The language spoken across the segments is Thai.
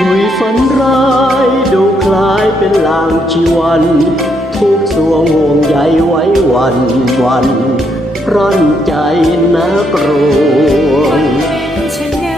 ถุยฝันร้ายดูคล้ายเป็นลางชีวัน ทุกสวงห่วงใยไว้วันวันร่อนใจนักรวงเป็นชะไหน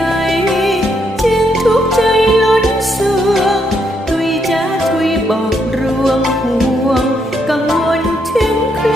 จึงทุกข์ใจล้นสวงตุยจ้าทุยบอกรวงห่วงกังวลถึงใคร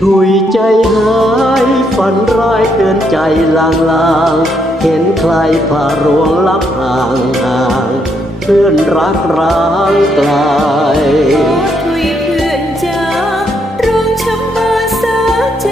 ถุยใจหายฝันร้ายเตือนใจลางลางๆ เห็นใครผ่ารวงลับห่างห่างเพื่อนรักร้างไกลทุยเพื่อนจ้ารวงช้ำมาสาใจ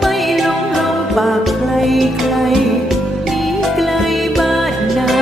ไม่ลงลงปากใครใครหนีไกลบ้านนา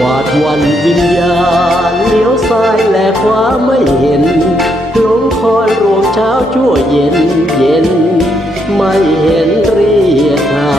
วาดวันวิญญาณเลี้ยวซ้ายและขวาไม่เห็นหลงคอยรวงเช้าชั่วเย็นเย็น ไม่เห็นเรียกหา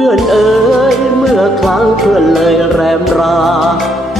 พื่อนเอ๋ยเมื่อครั้งเพื่อนเลยแรมรา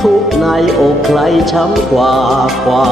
ทุกในอกใครช้ำกว่ากว่า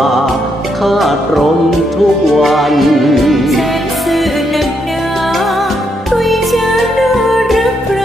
คาดรมทุกวันแสนสื่อนักหนาตุยจะน่ารักใคร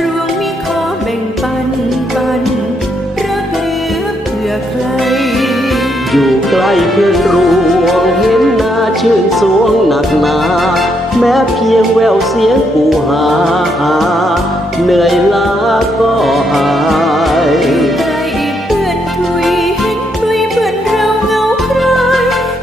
รวงมีข อแบ่งปันปันรักเหลือเพื่อใครอยู่ใกล้เพื่อนรวงเห็นหน้าชื่นสวงหนักหนา แม้เพียงแววเสียงกูหาหาเหนื่อยล้าก็หายใครเพื่อนทุยเห็นทุยเพื่อนเราเหงาใคร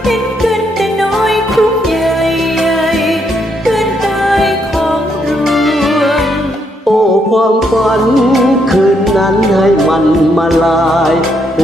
เห็นกันแต่น้อยคุกใหญ่ใหญ่เพื่อนตายของรวงโอ้ความฝันคืนนั้นให้มันมาลาย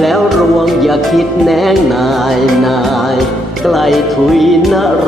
แล้วรวงอย่าคิดแนงนายนายใกล้ถุยนร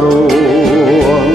วง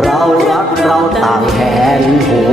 เรารักเราต่างแหนหัว